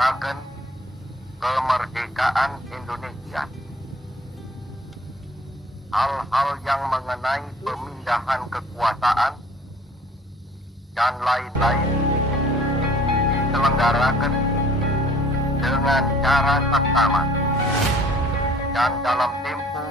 merayakan kemerdekaan Indonesia. Hal-hal yang mengenai pemindahan kekuasaan dan lain-lain diselenggarakan dengan cara saksama dan dalam tempo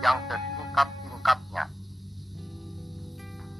yang sesingkat-singkatnya.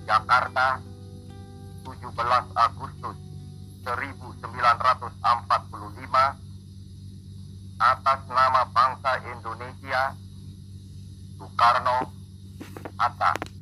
Jakarta, 17 Agustus 1945 atas nama bangsa Indonesia Soekarno Hatta.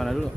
Mana dulu?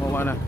Mau mana?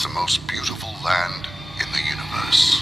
The most beautiful land in the universe.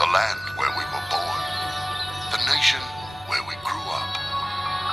The land where we were born, the nation where we grew up.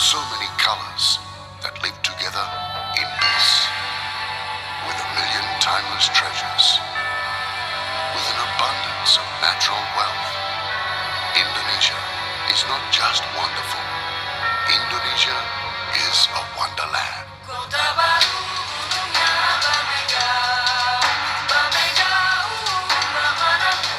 So many colors that live together in peace. With a million timeless treasures. With an abundance of natural wealth. Indonesia is not just wonderful. Indonesia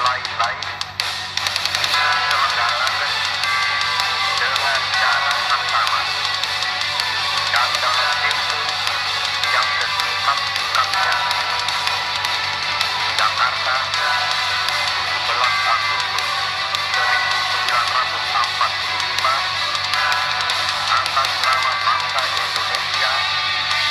light, light.